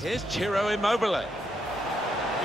Here's Chiro Immobile.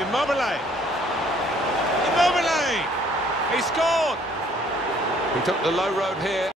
Immobile. Immobile! He scored! He took the low road here.